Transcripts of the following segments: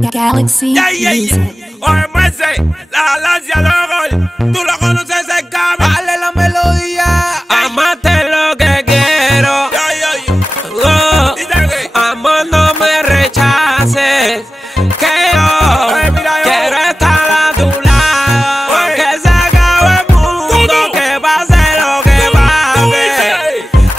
Galaxy. Yeah, yeah, yeah. Oye, muese, la galaxia de gol. Tú lo conoces, el cama. Dale la melodía. Amate lo que quiero. Yo, yo, yo. Oh, Amando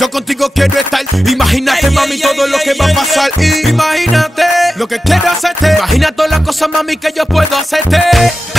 Yo contigo quiero estar. Imagínate, mami, todo lo que va a pasar. Imagínate lo que quiero hacerte. Imagina todas las cosas, mami, que yo puedo hacerte.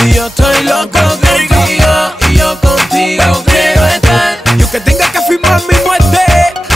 Y yo estoy loco contigo. Y yo contigo quiero estar. Y aunque tenga que firmar mi muerte,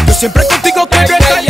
yo siempre contigo quiero estar.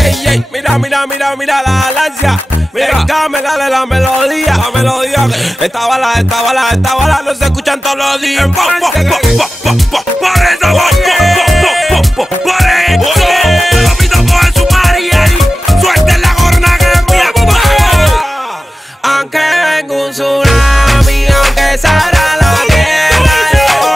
Mira, mira, mira, mira la lancia. Mira, dame, dale la melodía. La melodía. Esta bala, esta bala, esta bala no se escuchan todos los días.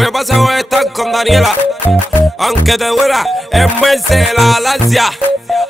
Siempre pasado estar con Daniela. Aunque te duela, es muerte la lancia.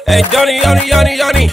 Es Johnny, Johnny, Johnny, Johnny.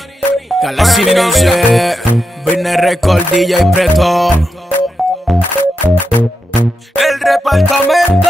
Galaxy dice, vine recordilla y preto. El repartamento.